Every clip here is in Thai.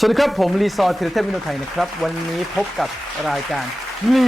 สวัสดีครับ ผมรีซอร์ธีรเทพวินโนไทยนะครับ วันนี้พบกับรายการรี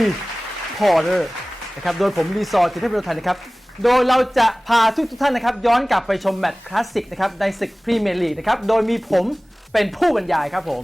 พอร์เตอร์นะครับโดยผมรีซอร์ธีรเทพวินโนไทยนะครับ โดยเราจะพาทุกทุกๆท่านนะครับ ย้อนกลับไปชมแมตช์คลาสสิกนะครับในศึกพรีเมียร์ลีกนะครับโดยมีผมเป็นผู้บรรยายครับผม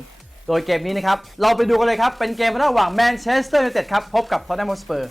โดยเกมนี้นะครับ เราไปดูกันเลยครับ เป็นเกมระหว่างแมนเชสเตอร์ยูไนเต็ดครับพบกับทอตแนมสเปอร์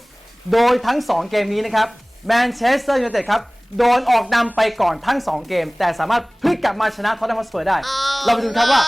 โดยทั้ง 2 เกมนี้นะครับแมนเชสเตอร์ยูไนเต็ดครับโดนออกนำไปก่อนทั้ง 2 เกม แต่สามารถพลิกกลับมาชนะทอตแนมสเปอร์ได้ เราไปดูครับว่า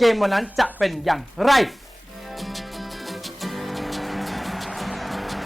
เกมวันนั้นจะเป็นอย่างไร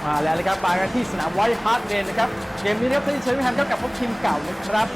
มาแล้วนะครับมากันที่สนามไวท์ฮาร์ดเดนนะครับ เกมนี้นะครับที่เชนวิแฮมครับกับพบทีมเก่านะครับ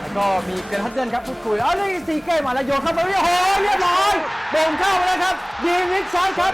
แล้วก็มีเกรนฮัตเดิลครับพูดคุยเอาเรื่องซีเก้มาแล้วโยนเข้าไปโอ้โหเรียบร้อยโด่งเข้าไปแล้วครับยิงนิกชาร์ดครับ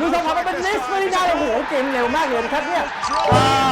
ดูสองขาเป็นลิสเฟอร์ดินานด์โอ้โหเกมเร็วมากเลยนะครับเนี่ยอ่า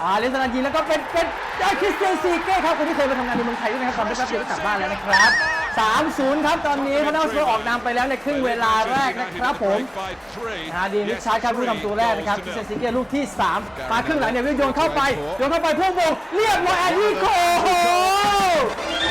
อ่าเลนสนายิงแล้วก็เป็นเป็นได้คริสเตียนซีเก้ครับคนที่เคยมาทำงานในเมืองไทยด้วยนะครับตอนนี้แป๊บเดียวก็กลับบ้านแล้วนะครับ 3-0 ครับตอนนี้เขาได้สโออกนำไปแล้วในครึ่งเวลาแรกนะครับผมฮาดีนิชาร์ดครับผู้ทำตัวแรกนะครับคิเซนซิเกลูกที่ 3 มาครึ่งหลังเนี่ยวิ่งโยนเข้าไปโยนเข้าไปพุ่งวงเรียบร้อยแอนนี่โกโอ้โห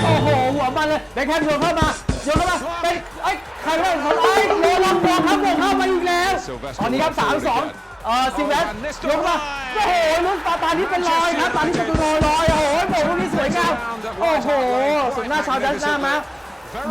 โอ้โหหัวมันเลยแบ็คแฮมโยนเข้ามาโยนเข้ามาเป็นไอ้ใครว่าคนไอ้โรลังบอกครับวงเข้ามาอีกแล้วตอนนี้ครับ 3-2เอ่อซิลเวสโยนเข้ามาโอ้โหลุ้นตาตาที่เป็นรอยครับตาที่เป็นรอยลอยโอ้โหโอ้โหลูกนี้สวยงามโอ้โหสุดหน้าชาวดันหน้ามา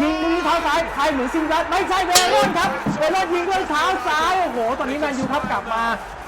ยิงลูกนี้เท้าซ้ายใครเหมือนซิงดัสไม่ใช่เบรอนครับเบรอนยิงด้วยเท้าซ้ายโอ้โห ตอนนี้แมนยูครับกลับมา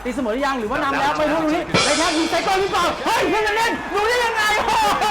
ตีเสมอหรือยังหรือว่านำแล้วไม่รู้ลูกนี้ไอ้แค่ยิงไซโก้หรือเปล่าเฮ้ยเล่นเล่นดูได้ยังไงโอ้โห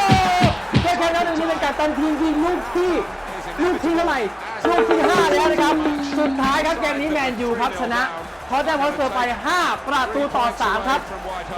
แค่แค่นั้นเองนี่เป็นการตันทีมยิงลูกที่ลูกที่เท่าไหร่ลูกที่ห้าแล้วนะครับสุดท้ายครับเกมนี้แมนยูครับชนะเพราะได้พอเตอร์ไป 5 ประตูต่อ 3 ครับ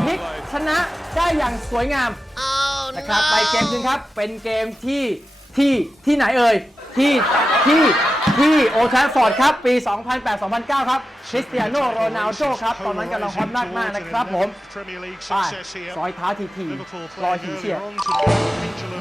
พลิกชนะได้อย่างสวยงามนะครับไปเกมหนึงครับเป็นเกมที่ ที่ที่ไหนเอ่ยที่ที่ที่โอทราฟอร์ดครับ ปี 2008-2009 ครับคริสเตียโนโรนัลโดครับ ตอนนั้นกำลังฮอตมากมากๆนะครับผมไปซอยเท้าทีทีรอยหินเฉียด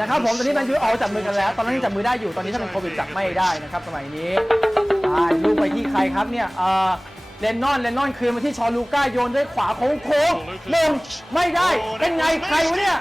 นะครับผมตอนนี้แมนยูออกจับมือกันแล้ว ตอนนั้นยังจับมือได้อยู่ตอนนี้ถ้าเป็นโควิดจับไม่ได้นะครับสมัยนี้ไปลูกไปที่ใครครับเนี่ยเออ เลนนอนเลนนอนคืนมาที่ชอลูก้าโยนด้วยขวาโค้งโค้งๆลงไม่ได้เป็นไงใครวะเนี่ย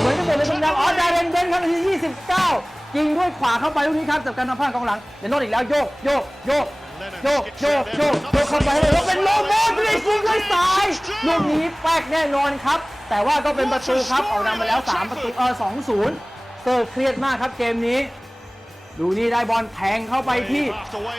เหมือนจะหมดเลยตรงดาวอ๋อดาเรนเบนครับนาที29 ยิงด้วยขวาเข้าไปลูกนี้ครับจากการทำพลาดกองหลังเลนนอนอีกแล้วโยกโยกโยกโยกโยกโยกโยกเข้าไปเลยแล้วเป็นโลโมดริยิงด้วยซ้ายลูกนี้แป๊กแน่นอนครับ แต่ว่าก็เป็นประตูครับออกนำมาแล้ว 3 ประตูเออ2-0เซอร์เครียดมากครับเกมนี้ ดูนี่ได้บอลแทงเข้าไปที่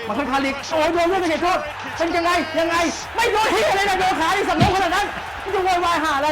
มาคันคาลิกโอ้ยโดนเรื่องเป็นเหตุโทษเป็นยังไงยังไง ไม่โดนที่อะไรนะโดนขาที่สำนกขนาดนั้นมันจะโวยวายหาอะไร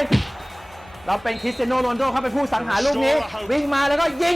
เราเป็นคริสเตียโนโรนลโดครับเป็นผู้สังหารลูกนี้ วิ่งมาแล้วก็ยิง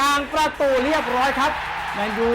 กลางประตูเรียบร้อยครับแมนยู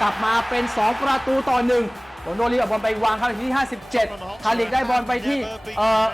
กลับมาเป็น 2 ประตูต่อหนึ่ง โรนลโดรีเอาบอลไปวางครับนาทีที่ 57คาลิกได้บอลไปที่เอ่อ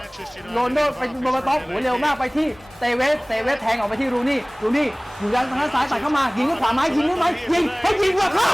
โรนลโดไปโรเบร์โต้โหเร็วมากไปที่เตเวสเตเวสแทงออกไปที่รูนี่รูนี่อยู่ด้านทางซ้ายตัดเข้ามายิงด้วยขวาไม้ยิงด้วยไหมยิงให้ยิงว่ะเข้า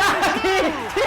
นาทีที่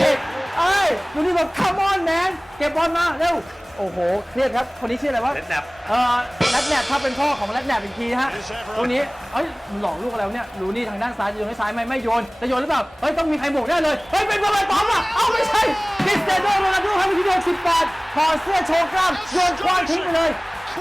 67เอ้ยรูนี่บอก come on man เก็บบอลมาเร็ว โอ้โหเครียดครับคนนี้ชื่ออะไรวะเล็ดแนบเอ่อแรดแนบถ้าเป็นพ่อของแรดแนบอีกทีฮะตรงนี้เอ้ยมันหลอกลูกอะไรวะเนี่ยรูนี่ทางด้านซ้ายจะโยนให้ซ้ายไหมไม่โยนจะโยนหรือเปล่าเฮ้ยต้องมีใครโบกได้เลยเฮ้ยเป็นบอลไปตอมอะเอ้าไม่ใช่คริสเตียโนโรนัลโดครับนาทีที่68ถอดเสื้อโชว์กล้ามโยนควานทิ้งไปเลย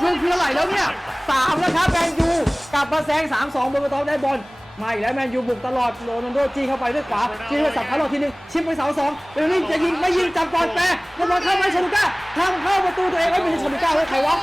ลูกที่เท่าไหร่แล้วเนี่ยสามแล้วครับแมนยูกลับมาแซง3-2บนประตูได้บอล มาอีกแล้วแมนยูบุกตลอดโรนัลโดจี้เข้าไปด้วยขวาจี้ด้วยสับขาหลอกทีนึงชิปไปเสาสองเดี๋ยวนี้จะยิงไม่ยิงจับบอลแปรบอลเข้าไปชาลูก้าทำเข้าประตูตัวเองไม่เป็นชาลูก้าไว้ใครวะ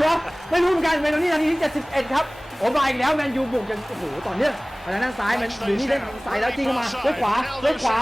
ครับไม่รู้เหมือนกันแมนยูนี่นาทีที่71 ครับโอ้มาอีกแล้วแมนยูบุกอย่างโอ้โหตอนเนี้ยทางด้านซ้ายมันอยู่นี่ได้สายแล้วจี้เข้ามาด้วยขวาด้วยขวา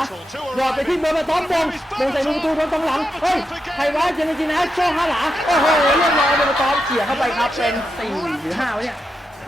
หยอดไปที่เบอร์มาต้อมบงบงใส่ลูกประตูโดนตรงหลังเฮ้ยใครวะเจนจินะโชว์ห้าหลาโอ้โหเรียบร้อยเบอร์มาต้อมเขี่ยเข้าไปครับเป็น4หรือ5วะเนี่ย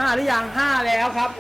5หรือยัง5แล้วครับ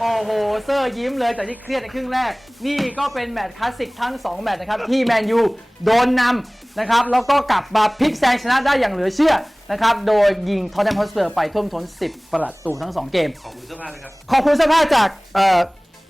โอ้โห เซอร์ยิ้มเลยแต่ที่เครียดในครึ่งแรก นี่ก็เป็นแมตช์คลาสสิกทั้ง 2 แมตช์นะครับ ที่แมนยูโดนนำนะครับ แล้วก็กลับมาพลิกแซงชนะได้อย่างเหลือเชื่อนะครับ โดยยิงทอตแนมฮอสเปอร์ไปท่วมท้น 10 ประตูทั้ง 2 เกม ขอบคุณเสื้อผ้านะครับ ขอบคุณเสื้อผ้าจากเอ่อ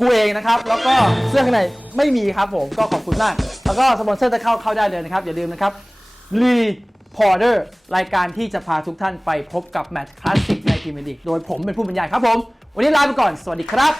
กูเองนะครับ แล้วก็เสื้อข้างในไม่มีครับผมก็ขอบคุณมาก แล้วก็สปอนเซอร์จะเข้าเข้าได้เลยนะครับอย่าลืมนะครับรีพอร์เตอร์รายการที่จะพาทุกท่านไปพบกับแมตช์คลาสสิก พรีเมียร์ลีกโดยผมเป็นผู้บรรยายครับผม วันนี้ลาไปก่อน สวัสดีครับ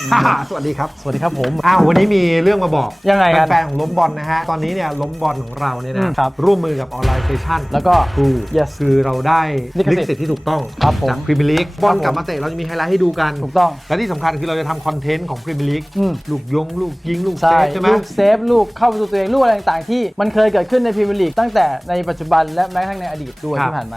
สวัสดีครับ สวัสดีครับผม อ้าววันนี้มีเรื่องมาบอกยังไงกันแฟนๆของล้มบอลนะฮะ ตอนนี้เนี่ยล้มบอลของเราเนี่ยอืนะมครับ ร่วมมือกับออนไลน์เซชันแล้วก็ครู Yes คือเราได้ลิขสิทธิ์ลิขสิทธิ์ที่ถูกต้องครับผมจากพรีเมียร์ลีกบอลครับผมกลับมาเตะเราจะมีไฮไลท์ให้ดูกัน ถูกต้อง และที่สำคัญคือเราจะทำคอนเทนต์ของพรีเมียร์ลีกอืม ลูกยง ลูกยิง ลูกเซใช่ฟใช่ไหม ลูกเซฟลูกเข้าประตูตัวเองลูกอะไรต่างๆ ที่มันเคยเกิดขึ้นในพรีเมียร์ลีกตั้งแต่ในปัจจุบันและแม้กระทั่งในอดีตด้วยครับ ที่ผ่านม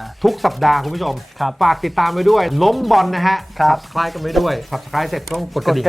า ทุกสัปดาห์คุณผู้ชม ครับฝากติดตามไปด้วย ล้มบอลนะฮะ ครับ subscribe กันไปด้วย subscribe เสร็จต้องกดกกดระดิ่งก